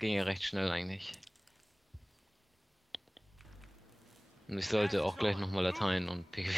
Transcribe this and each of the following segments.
ging ja recht schnell eigentlich. Und ich sollte auch gleich nochmal Latein und PW.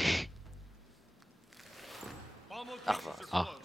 Ach was. Ach.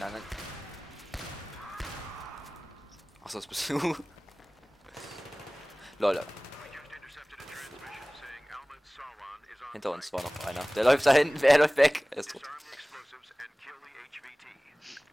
Nein, nein, nein. Achso, das bist du. Lol. Hinter uns war noch einer. Der läuft da hinten, wer läuft weg? Er ist tot.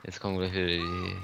Jetzt kommen gleich wieder die.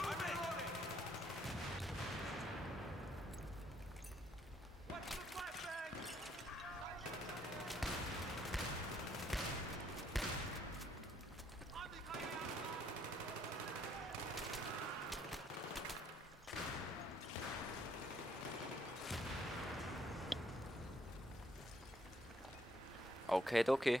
Okay, okay.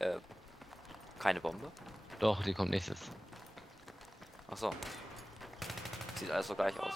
Äh, keine Bombe? Doch, die kommt nächstes. Achso. Sieht alles so gleich aus.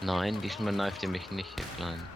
Nein, diesmal kneift ihr mich nicht, ihr Kleinen.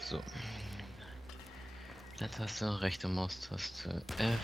So. Leertaste, rechte Maustaste F,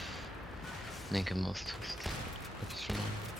linke Maustaste Y.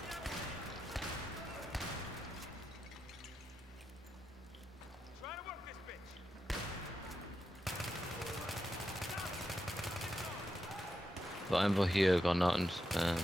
Einfach hier Granaten ähm,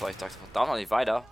Achso, ich dachte, da noch nicht weiter.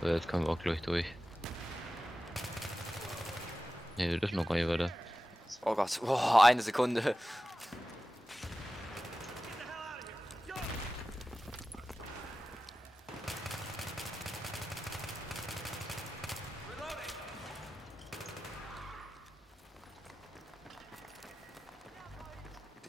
So, jetzt kommen wir auch gleich durch. Ne, wir dürfen noch gar nicht weiter. Oh Gott. Boah, eine Sekunde.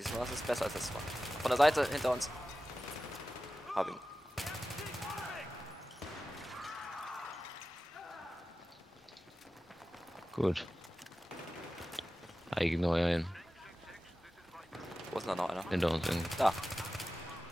Diesmal ist es besser als das war. Von der Seite hinter uns. Hab ihn. Gut. Ignore ein. Wo ist denn da noch einer? Hinter uns irgendwie. Da.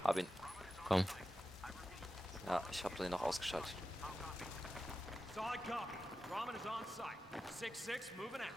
Hab ihn. Komm. Ja, ich hab den noch ausgeschaltet. Solid copy. Ramen is on site. 6-6, moving out.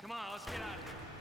Come on, let's get out of here.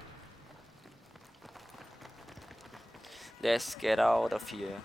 Let's get out of here.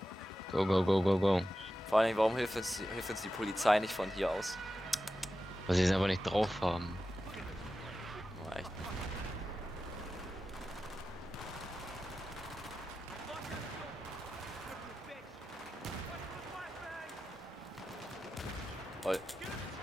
Go, go, go, go, go. Vor allem, warum hilft uns, hilft uns die Polizei nicht von hier aus? Was sie es aber nicht drauf haben. Oh, echt.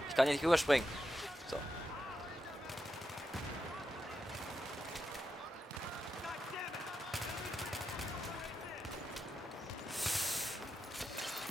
Ich kann hier nicht überspringen. So.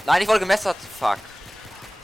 Nein, ich wurde gemessert. Fuck.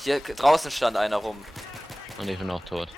Hier draußen stand einer rum. Und ich bin auch tot.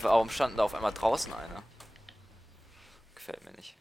Warum stand da auf einmal draußen einer? Gefällt mir nicht.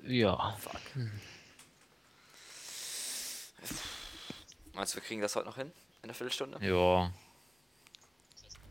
Ja. Fuck. Meinst du, wir kriegen das heute noch hin? In einer Viertelstunde? Ja.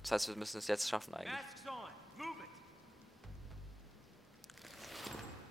Das heißt, wir müssen es jetzt schaffen eigentlich.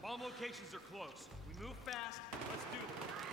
Bomb locations are close. We move fast. Let's do it.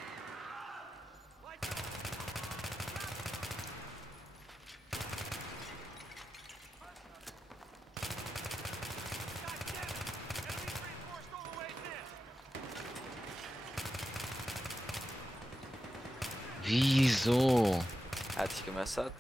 Wieso? Er hat dich gemessert.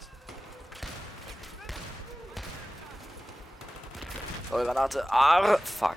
Oh, Granate. Ar Fuck.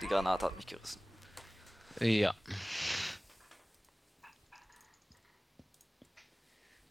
Die Granate hat mich gerissen. Ja.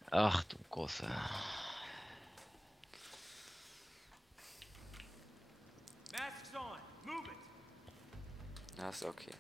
Ach du große. Masks on. Move it. Ja, ist okay.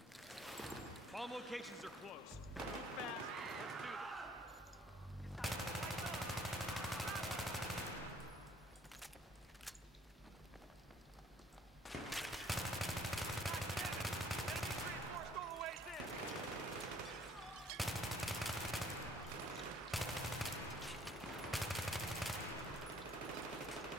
Bomb locations are closed. Move fast.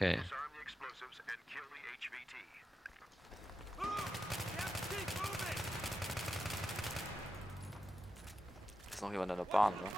Moving! Ist noch jemand an der Bahn, ne?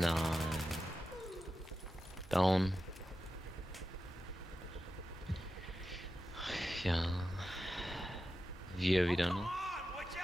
Nein. Down. Ja. Wir wieder, ne? On, would ya?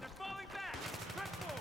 They're falling back! Triple!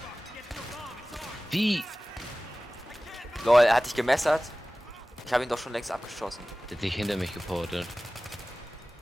Fuck, get to a bomb, it's on! Wie? Lol, er hat dich gemessert. Ich habe ihn doch schon längst abgeschossen. Der hat sich hinter mich geportet.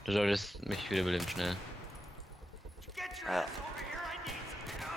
Du solltest mich wiederbeleben, schnell. Ja.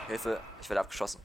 Hilfe, ich werde abgeschossen.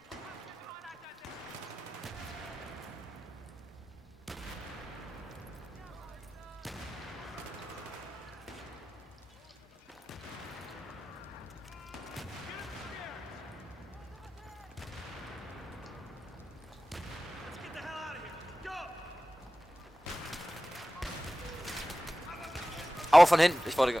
Aua, von hinten. Ich wurde ge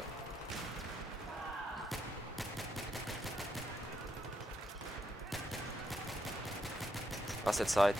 Was jetzt Zeit?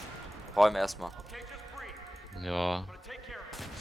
Räume erstmal. Ja.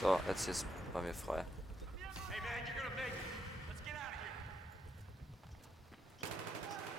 So, jetzt ist bei mir frei.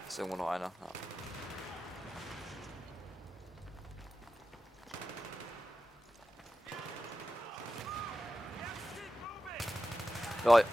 Ist irgendwo noch einer? Ja. Lol.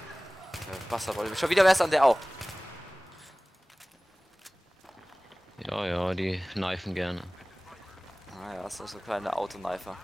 Wollte mich schon wieder messern, der auch. ja, ja, die kneifen gerne. Naja, das ist so kleine Autoneifer.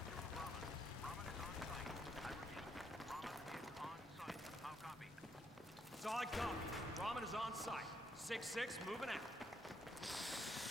Solid copy. Ramen is on site. 6-6, moving out.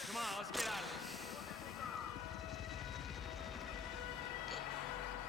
Come on, let's get out of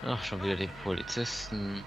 here. Ach, schon wieder die Polizisten.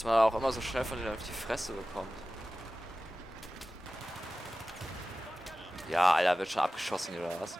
Dass man auch immer so schnell von denen auf die Fresse bekommt. Ja, Alter, wird schon abgeschossen hier, oder was?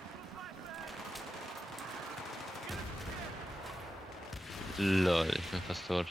Lol, ich bin fast tot.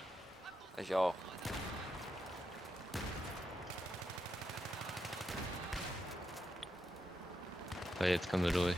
Ich auch. Weil jetzt kommen wir durch.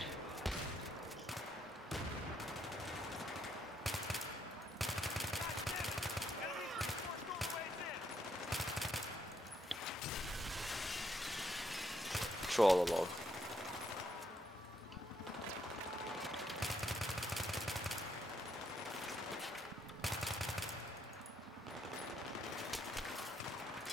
Troll lol.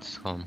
Jetzt komm.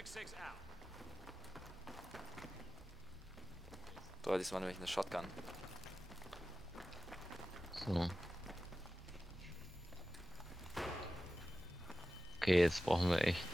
Moving. 6-6 out. So, diesmal nämlich eine Shotgun. So. Okay, jetzt brauchen wir echt.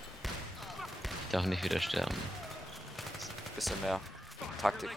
Ich darf nicht wieder sterben. Bisschen mehr Taktik.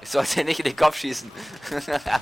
Ich sollte nicht in den Kopf schießen.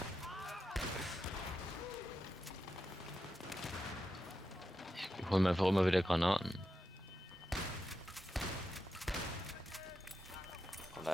Ich hol mir einfach immer wieder Granaten.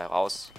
heraus.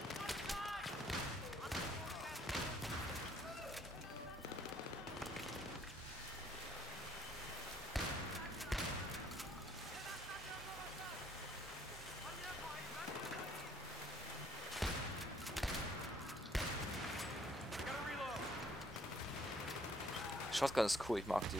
Shotgun ist cool, ich mag die.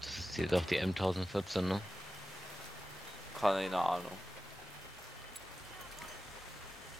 Das ist jetzt auch die M1014, ne? Keine Ahnung.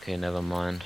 Okay, never mind.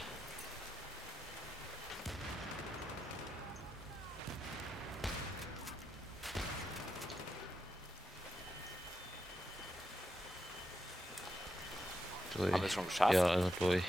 Durch. Haben wir es schon geschafft? Ja, also durch.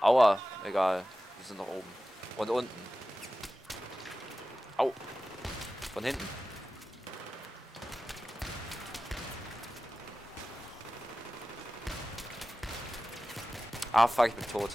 Aua, egal. Wir sind noch oben. Und unten. Au. Von hinten. Ah, fuck, ich bin tot.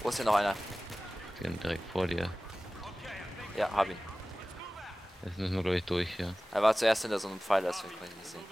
Wo ist hier noch einer? Die sind direkt vor dir. Ja, hab ihn. Jetzt müssen wir glaube ich durch hier. Er war zuerst hinter so einem Pfeiler, deswegen konnte ich nicht sehen.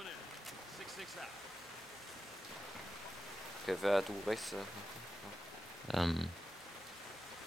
Okay, wer du rechts? äh, Ähm,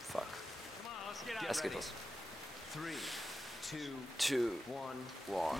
Fuck. Es geht los. two, two, one, one. Now.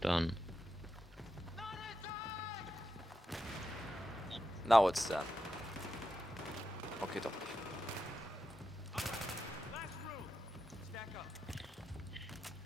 Done. Now it's done. Okay, top.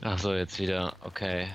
Ach so, jetzt wieder. Okay.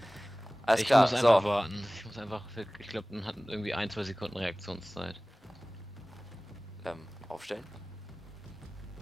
Alles ich klar, muss einfach so. warten. Ich muss einfach. Ich glaube, dann hat irgendwie ein, zwei Sekunden Reaktionszeit. Ähm, aufstellen.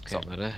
Okay, So. warte.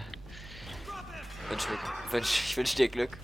Wünsch, wünsch, ich wünsche dir Glück.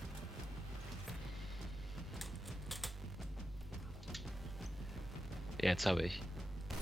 Jetzt habe ich.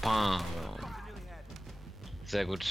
Bam. Sehr gut.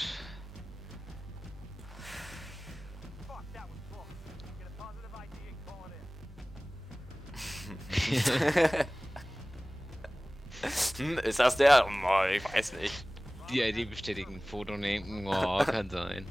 Hm, ist das der? Oh, ich weiß nicht. Die ID bestätigen. Foto nehmen. Oh, kann sein.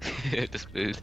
das Bild.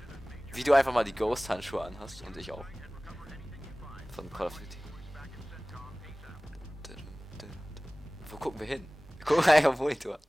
Wie du einfach mal die Ghost-Handschuhe anhast und ich auch. Von Call of Duty. Wo gucken wir hin? Wir gucken eigentlich auf Monitor.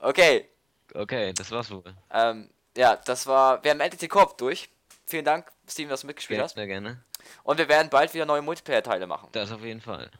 Okay, Okay, das war's wohl. ähm, ja, das war. Wir haben endlich den Korb durch. Vielen Dank, Steven, dass du mitgespielt hast. sehr gerne. Und wir werden bald wieder neue Multiplayer-Teile machen. Das auf jeden Fall.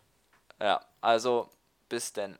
Ja, also bis denn.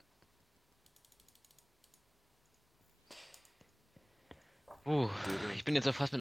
Uh, ich bin jetzt auch fast mit